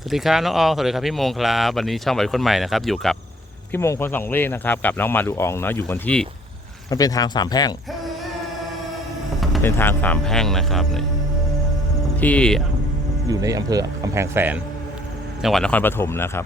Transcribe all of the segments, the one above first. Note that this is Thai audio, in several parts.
สวัสดีครับน้องอองสวัสดีครับพี่มงครับวันนี้ช่องใบคนใหม่นะครับอยู่กับพี่มงคนสองเล่นะครับกับน้องมาดูอองเนาะอยู่กันที่ มันเป็นทางสามแพร่ง เป็นทางสามแพร่งนะครับที่อยู่ในอำเภอกำแพงแสน จังหวัดนครปฐมนะครับ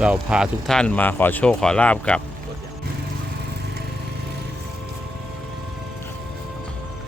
เราพาทุกท่านมาขอโชคขอลาบกับ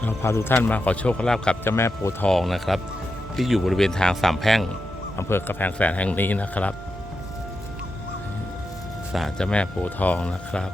เราพาทุกท่านมาขอโชคขอลาบกับเจ้าแม่โพทองนะครับ ที่อยู่บริเวณทางสามแพร่งอำเภอกระแพงแสนแห่งนี้นะครับศาลเจ้าแม่โพทองนะครับ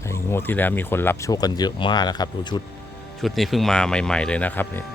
ไอ้งวดที่แล้วมีคนรับโชคกันเยอะมากนะครับ ดูชุดชุดนี้เพิ่งมาใหม่ ๆ เลยนะครับเนี่ย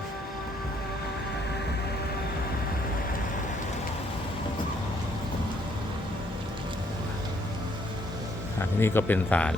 นี่ก็เป็นศาล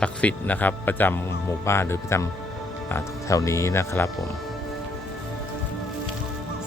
ศักดิ์สิทธิ์นะครับ ประจำหมู่บ้านหรือประจำแถวนี้นะครับผม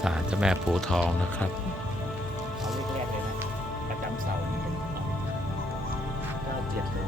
ศาลเจ้าแม่ปูทองนะครับเขาเลขแรกเลยนะประจำเสาร์นี่เป็นเก้าเจ็ดเลย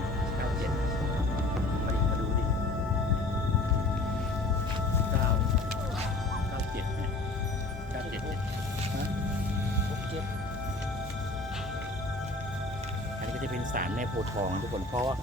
อันนี้ก็จะเป็นสารแม่โพธิ์ทองนะทุกคนเพราะว่า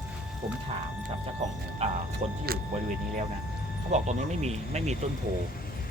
ผมถามกับเจ้าของอ่าคนที่อยู่บริเวณนี้แล้วนะเขาบอกตรงนี้ไม่มีไม่มีต้นโพ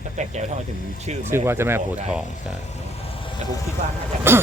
แต่แปลกใจว่าทำไมถึงมีชื่อชื่อว่าเจ้าแม่โพธิ์ทองใช่ แต่ผมคิดว่าน่าจะมี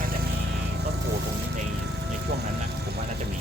น่าจะมีต้นโพตรงนี้ในในช่วงนั้นนะผมว่าน่าจะมี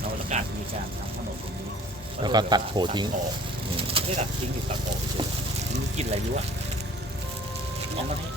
เราประกาศมีการทำถนนตรงนี้แล้วก็ตัดโพทิ้ง ออก อืม ไม่ได้ตัดทิ้งหรือตัดออกเฉยๆมันกินอะไรรู้อะลองมาดิต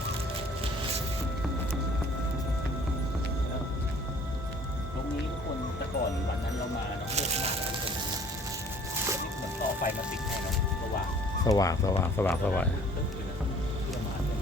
ว่างสว่างสว่างสว่างสว่างที่เรามาเนี่ย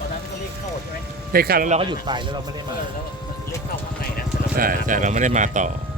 ตอนนั้นก็เรียกเข้าใช่ไหมในคาแล้วเราก็หยุดไปแล้วเราไม่ได้เอมาอแล้วมันเรียกเข้าข้างในนะใช่ใช่เราไม่ได้มาต่ออั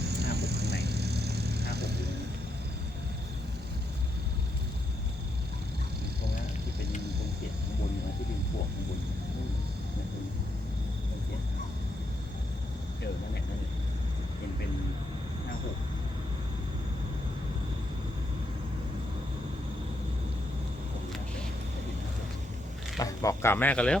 ไปบอกกล่าวแม่กันเร็ว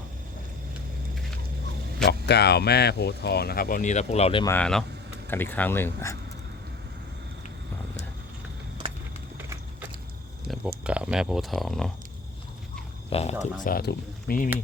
บอกกล่าวแม่โพธิ์ทองนะครับ วันนี้แล้วพวกเราได้มาเนาะกันอีกครั้งหนึ่งอะเอาเลยเดี๋ยวบอกกล่าวแม่โพธิ์ทองเนาะสาธุสาธุมีมี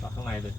ต่อข้างในเลย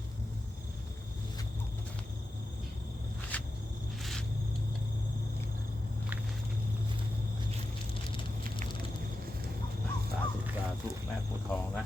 สาธุสาธุแม่โพธิ์ทองนะ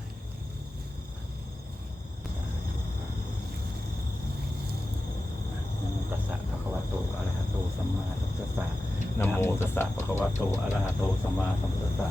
นะโมตัสสะภะคะวะ โตอะระหะโตสัมมาสัมพุทธัสสะนะโมตัสสะภะคะวะโตอะระหะโตสัมมาสัมพุทธัสสะ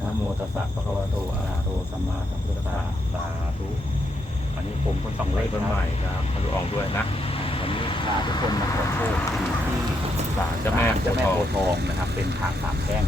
นะโมตัสสะภะคะวะโตอะระหะโตสัมมาสัมพุทธัสสะสาธุอันนี้ผมคนสองเลเลขขคนใหม่ครับมาดูอองด้วยนะวันนี้พาทุกคนมาขอโชคที่ที่ศาลเจ้าแม่เจ้าแม่โพโพธิ์ธิ์ททอองงนะครับ เป็นทางสามแพร่ง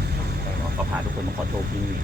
เนาะก็พาทุกคนมาขอโชคที่นี่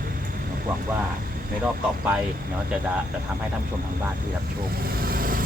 หวังว่าในรอบต่อไปเนาะจะจะจะทำให้ท่านผู้ชมทางบ้านที่รับโชค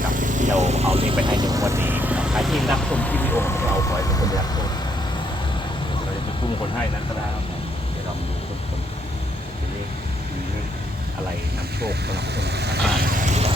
กับที่เราเอาเลขไปให้ในวันนี้เนาะใครที่รับชมคลิปวิดีโอของเราขอให้ทุกคนได้รับชคเราจะจุดพุ่มคนให้นะครับเดี๋ยวลองดูคนคนเป็นเลขมีเลขอะไรนำโชคสำหรับผู้ชมทางบ้านนะครับ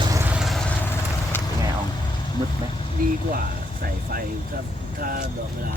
เป็นไงเอามืดไหมดีกว่าใส่ไฟถ้าถ้าดอกเวลา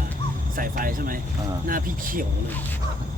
ใส่ไฟใช่ไหมหน้าพี่เขียวเลย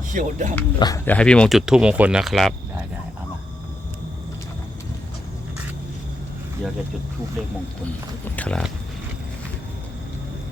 เขียวดำเลย เดี๋ยวให้พี่มงจุดทูปมงคลนะครับ ได้ได้ เอามาเดี๋ยวจะจุดทูบเลขมงคลครับ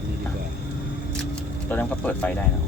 นี่ดีกว่าตอนนั้นก็เปิดไฟได้นะ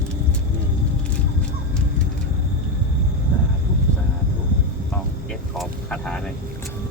สาธุสาธุเอาเอสขอคาถาหน่อย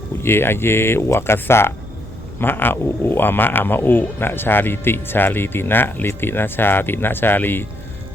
อุเยอเยอุวกัสสะมะอาอุอุอะมะอะมะอุนะชาลิติ ชาลีตินะลิตินะชาตินะชาลี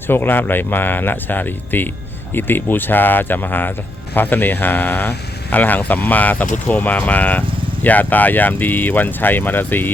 โชคลาภไหลมานะชาลิติ อิติบูชาจะมหาพระเสน่หาอรหังสัมมาสัมพุทโธมามา ยาตายามดีวันชัยมารสี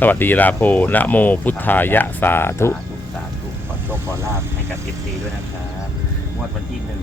สวัสดีลาโพนะโมพุทธายะสาธุสาธุสาธุขอโชคขอลาบให้กับเอฟซีด้วยนะครับงวดวันที่หนึ่ง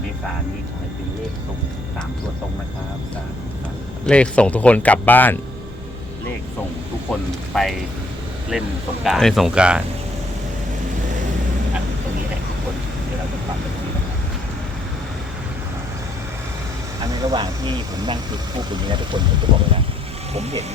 เมษายนนี้ขอให้เป็นเลขตรงสามตัวตรงนะครับสาธุสาธุเลขส่งทุกคนกลับบ้าน เลขส่งทุกคนไปเล่นสงกราร ในสงกราร อันตรงนี้แหละทุกคนเดี๋ยวเราจะปรับแบบนี้นะครับอันใน ระหว่างที่ผมนั่งจุดทูบตรงนี้นะทุกคนผมจะบอกเลยนะผมเห็น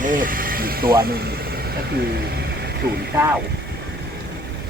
เลขอยู่ตัวหนึ่งก็คือศูนย์เก้า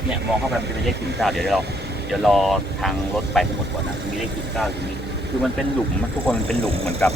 เนี่ยมองเข้าไปมันจะเป็นเลขศูนย์เก้าเดี๋ยวเราเดี๋ยวรอทางรถไปทั้งหมดก่อนนะมีเลขศูนย์เก้าอยู่นี้ คือมันเป็นหลุมทุกคนมันเป็นหลุมเหมือนกับ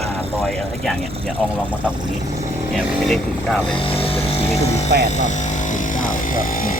อ่ารอยอะไรสักอย่างเนี่ยเนี่ยอองลองมาส่องตรงนี้ เนี่ยมันเป็นเลขศูนย์เก้าเลยเป็นสีเลขศูนย์แปดรอบศูนย์เก้าก็หนึ่ง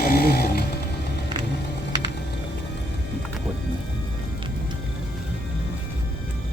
ผมไม่ไ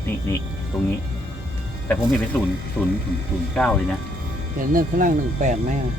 นี่นี่ตรงนี้ แต่ผมเห็นเป็นศูนย์ศูนย์ศูนย์ศูนย์เก้าเลยนะเห็นหนึ่งข้างล่างหนึ่งแปดไหมอะ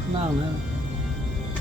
ข้างล่างนะ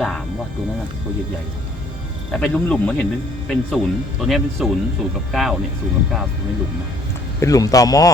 สามว่ะตัวนั้นนะตัวใหญ่ๆแต่เป็นหลุมๆมันเห็นเป็นเป็นศูนย์ตัวเนี้ยเป็นศูนย์ศูนย์กับเก้าเนี่ยศูนย์กับเก้าตัวนี้หลุมนะเป็นหลุมต่อหม้อ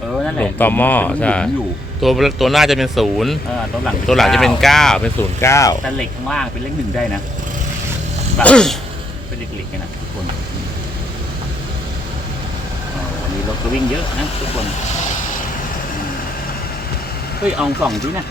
เออนั่นแหละหลุมต่อหม้อเป็นใช่หลุมอยู่ตัวตัวหน้าจะเป็นศูนย์เออตัวหลังตัวหลังจะเป็นเก้าเป็นศูนย์เก้าแต่เหล็กข้างล่างเป็นเลขหนึ่งได้นะแบบเป็นเหล็กๆกันนะทุกคน มีรถก็วิ่งเยอะนะทุกคนเฮ้ยเอาสองดินะ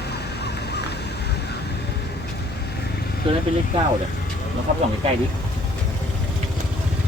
ตัวนั้นเป็นเลขเก้าเลยแล้วเข้าไปส่องใกล้ๆดิ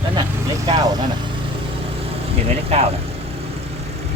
นั่นน่ะเลขเก้านั่นน่ะเห็นไหมเลขเก้าน่ะ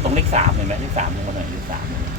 ตรงเลขสามเห็นไหมเลขสามลงมาหน่อยเลขสามลงมา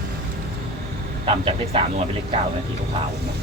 ต่ำจากเลขสามลงมาเป็นเลขเก้านะที่ขาวๆนะ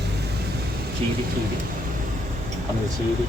ชี้ดิชี้ดิเอามือชี้ดิ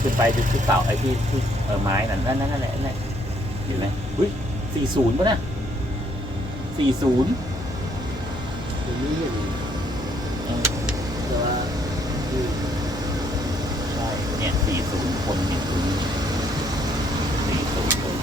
ขึ้นไปดูที่เต่าไอ้ที่ที่เออไม้นั่นนั่นนั่นนั่นแหละนั่นแหละ เห็นไหมอุ้ยสี่ศูนย์ป่ะน่ะสี่ศูนย์ผมไม่เห็นแต่ว่าคือใช่เนี่ยสี่ศูนย์คนเนี่ยตรงนี้สี่ศูนย์คน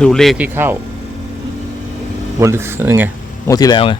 ดูเลขที่เข้า บนยังไงงวดที่แล้วไง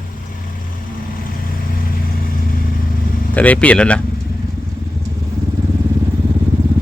แต่ได้เปลี่ยนแล้วนะ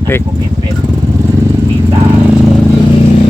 เลขผมเห็นเป็นมีตา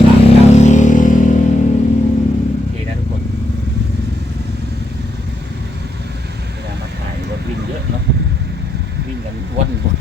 สามเก้าสี่โอเคนะทุกคนเวลามาถ่ายรถวิ่งเยอะเนาะวิ่งกันวนหมด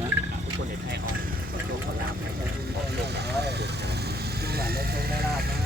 นะทุกคนเดี๋ยวให้ออกขอโชคขอลาบให้ขอโชคขอลาบทุกหลังได้โชคได้ลาบนะ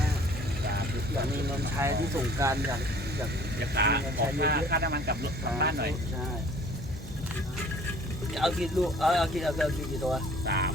อยากมีเงินใช้ที่ส่งการอยากอยากอยากหาออกค่าค่าน้ำมันกับรถกลับบ้านหน่อยใช่ เอากี่ลูกเอาเอากี่เอาเอากี่กี่ตัวสาม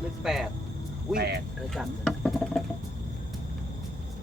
เลขแปดอุ้ยแปดเลขจำ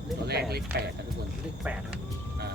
เลขตัวแรแปกดเลขแปดนะทุกคนเลขแปดครับอ่า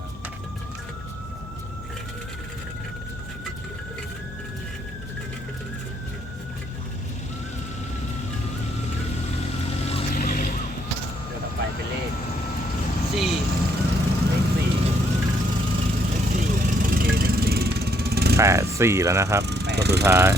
สี่แล้วนะครับแปดตัวสุดท้าย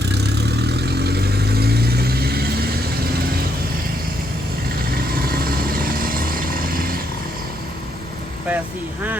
แปดสี่ห้า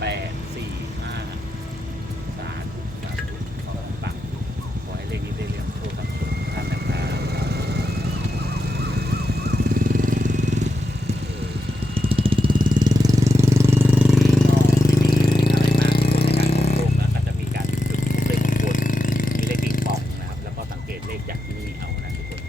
แปดสี่ห้าสาธุสาธุขอให้ปังขอให้เลขนี้ได้เรียงโชคกับทุกท่านนะครับก็ไม่มีอะไรมากในการขอโชคนะก็จะมีการจุดทูปเลขมงคลมีเลขปิงปองนะครับ แล้วก็สังเกตเล ขจากที่นี่เอานะทุกคน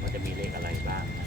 ว่าจะมีเลขอะไรบ้างนะ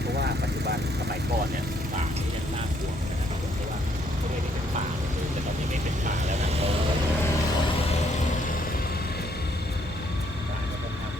เพราะว่าปัจจุบันสมัยก่อนเนี่ยป่านี่ยังน่ากลัวนะครับเพราะว่าเขาเรียกว่เป็นป่าเลยแต่ตอนนี้ไม่เป็นป่าแล้วนะเขา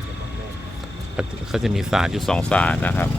จะโล่งๆก็จะมีศาสตร์อยู่สองศาสตร์นะครับ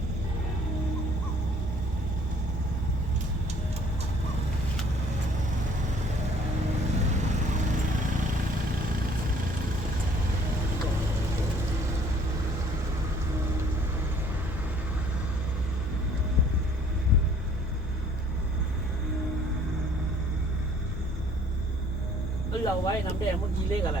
เราไว้น้ำแดงเมื่อกี้เลขอะไร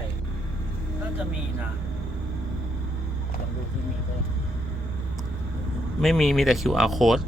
น่าจะมีนะลองดูที่มีก็ไม่มีมีแต่ QR code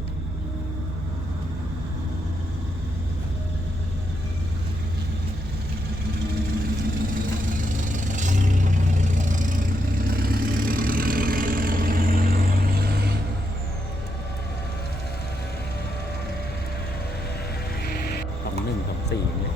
สองหนึ่งสองสี่เนี่ย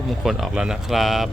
ทูบมงคลออกแล้วนะครับ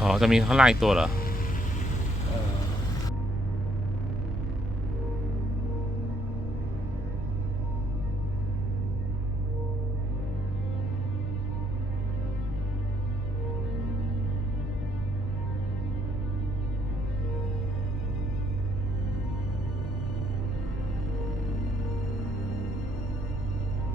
อ๋อ จะมีข้างล่างอีกตัวเหรอ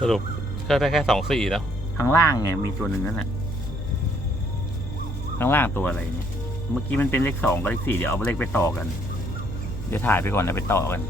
สรุปก็ได้แค่สองสี่แล้วข้างล่างไงมีตัวหนึ่งนั่นแหละข้างล่างตัวอะไรเนี่ย เมื่อกี้มันเป็นเลขสองกับเลขสี่เดี๋ยวเอาเลขไปต่อกัน เดี๋ยวถ่ายไปก่อนแล้วไปต่อกัน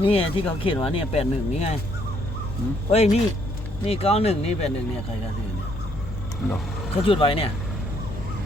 นี่ไงที่เขาเขียนว่าเนี่ยแปดหนึ่งนี่ไงหืม เฮ้ยนี่ นี่เก้าหนึ่งนี่แปดหนึ่งเนี่ยใครกันถือเนี่ยหรอเขาจุดไว้เนี่ย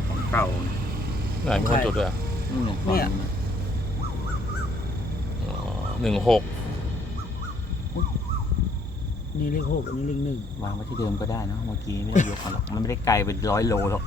ของเก่าไหนมีคนจุดเลยอะเนี่ย อ๋อหนึ่งหก นี่เลขหกอันนี้เลขหนึ่งวางไว้ที่เดิมก็ได้นะเมื่อกี้ไม่ได้ยกมาหรอก มันไม่ได้ไกลเป็นร้อยโลหรอก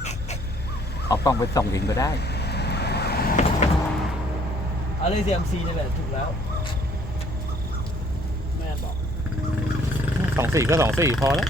เอากล้องไปส่องเองก็ได้ เอาเลยเซียมซีนี่แหละถูกแล้ว แม่บอกสองสี่ก็สองสี่พอแล้ว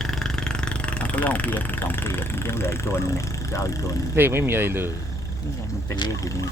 เอาก็เรื่องของพี่เราสองสี่มันยังเหลืออีกตัวหนึงเนี่ยจะเอาอีกตัวหนึงเลขไม่มีอะไรเลยนี่ไงมันเป็นเลขอยู่นี่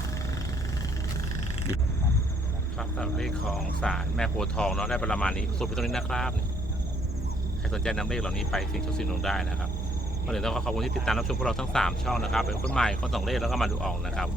ครับสำหรับเลขของศาลแม่โพธิ์ทองเนาะได้ประมาณนี้สุดไปตรงนี้นะครับใครสนใจนำเลขเหล่านี้ไปเสิ่งโชคสิ่งลงได้นะครับก็เลยต้องขอขอบคุณที่ติดตามรับชมพวกเราทั้ง 3 ช่องนะครับเป็นคนใหม่คนสองเลขแล้วก็มาดูออกนะครับ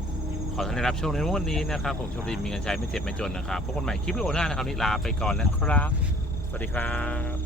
ขอท่านได้รับโชคในวันนี้นะครับ ผมโชคดีมีเงินใช้ไม่เจ็บไม่จนนะครับพบกันใหม่คลิปวิดีโอหน้านะครับนี่ลาไปก่อนนะครับ สวัสดีครับ